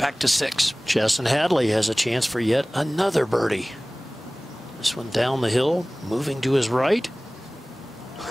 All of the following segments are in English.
back to six. Chesson Hadley has a chance for yet another birdie. This one down the hill, moving to his right.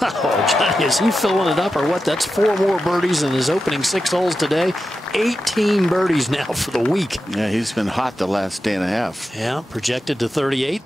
Oh, Johnny, is he filling it up or what? That's four more birdies in his opening six holes today. 18 birdies now for the week. Yeah, he's been hot the last day and a half. Yeah, projected to 38.